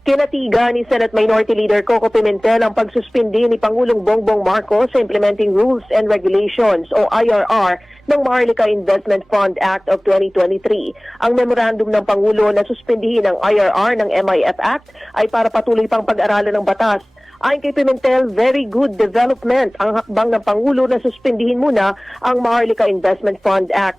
Kinatiga ni Senate Minority Leader Coco Pimentel ang pagsuspindi ni Pangulong Bongbong Marcos sa Implementing Rules and Regulations o IRR ng Maharlika Investment Fund Act of 2023. Ang memorandum ng Pangulo na suspindihin ang IRR ng MIF Act ay para patuloy pang pag-aralan ng batas. Ayon kay Pimentel, very good development ang hakbang ng Pangulo na suspindihin muna ang Maharlika Investment Fund Act.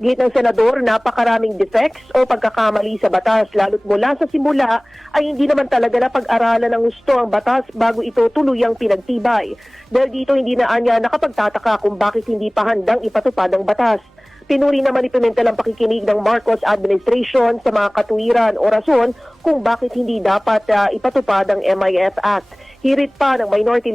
Git ng Senador, napakaraming defects o pagkakamali sa batas lalo't mula sa simula ay hindi naman talaga na pag-aralan ng gusto ang batas bago ito tuluyang pinagtibay. Dahil dito hindi na anya nakapagtataka kung bakit hindi pa handang ipatupad ang batas. Pinuri naman ni Pimentel ang pakikinig ng Marcos administration sa mga katuwiran o rason kung bakit hindi dapat ah, ipatupad ang MIF Act. Hirit pa ng minority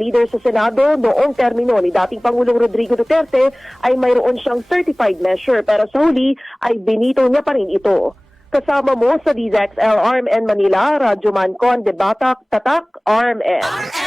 leader sa Senado noong termino ni dating Pangulong Rodrigo Duterte ay mayroon siyang certified measure pero sa huli ay binito niya pa rin ito. Kasama mo sa DZXL RMN Manila, Radyo Mancon, Debatak, Tatak, RMN.